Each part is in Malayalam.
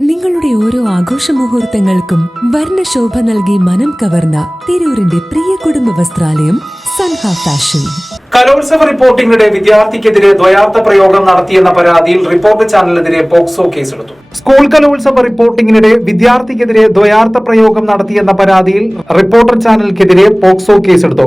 നിങ്ങളുടെ ഓരോ ആഘോഷ മുഹൂർത്തങ്ങൾക്കും വർണശോഭ നൽകി മനം കവർന്ന തിരൂരിന്റെ പ്രിയ കുടുംബ വസ്ത്രാലയം സൻഹ ഫാഷൻ. കലോത്സവ റിപ്പോർട്ടിംഗിനിടെ വിദ്യാർത്ഥിക്കെതിരെ ദ്വയാർത്ഥ പ്രയോഗം നടത്തിയെന്ന പരാതിയിൽ റിപ്പോർട്ട് ചാനലിനെതിരെ പോക്സോ കേസെടുത്തു. സ്കൂൾ കലോത്സവ റിപ്പോർട്ടിംഗിനിടെ വിദ്യാർത്ഥിക്കെതിരെ ദ്വയാർത്ഥ പ്രയോഗം നടത്തിയെന്ന പരാതിയിൽ റിപ്പോർട്ടർ ചാനലിനെതിരെ പോക്സോ കേസെടുത്തു.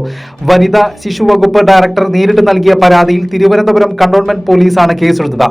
വനിതാ ശിശു വകുപ്പ് ഡയറക്ടർ നേരിട്ട് നൽകിയ പരാതിയിൽ തിരുവനന്തപുരം കണ്ടോൺമെന്റ് പോലീസാണ് കേസെടുത്തത്.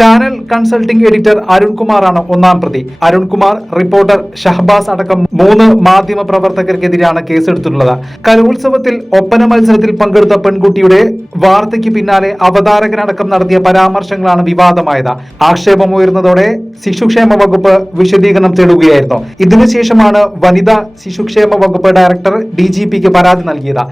ചാനൽ കൺസൾട്ടിംഗ് എഡിറ്റർ അരുൺകുമാറാണ് ഒന്നാം പ്രതി. അരുൺകുമാർ റിപ്പോർട്ടർ ഷഹബാസ് അടക്കം മൂന്ന് മാധ്യമ പ്രവർത്തകർക്കെതിരെയാണ് കേസെടുത്തിട്ടുള്ളത്. കലോത്സവത്തിൽ ഒപ്പന മത്സരത്തിൽ പങ്കെടുത്ത പെൺകുട്ടിയുടെ വാർത്തയ്ക്ക് പിന്നാലെ അവതാരകനടക്കം നടത്തിയ പരാമർശങ്ങളാണ് വിവാദമായത്. ആക്ഷേപമുയർന്നതോടെ ശിശുക്ഷേമ വകുപ്പ് വിശദീകരണം തേടുകയായിരുന്നു. ഇതിനുശേഷമാണ് വനിതാ ശിശുക്ഷേമ വകുപ്പ് ഡയറക്ടർ ഡി ജി പിക്ക് പരാതി നൽകിയത്.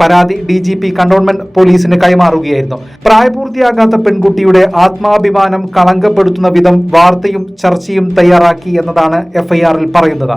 പരാതി ഡി ജി പി കണ്ടോൺമെന്റ് പോലീസിന് കൈമാറുകയായിരുന്നു. പ്രായപൂർത്തിയാകാത്ത പെൺകുട്ടിയുടെ ആത്മാഭിമാനം കളങ്കപ്പെടുത്തുന്ന വിധം വാർത്തയും ചർച്ചയും തയ്യാറാക്കി എന്നതാണ് എഫ്ഐആറിൽ പറയുന്നത്.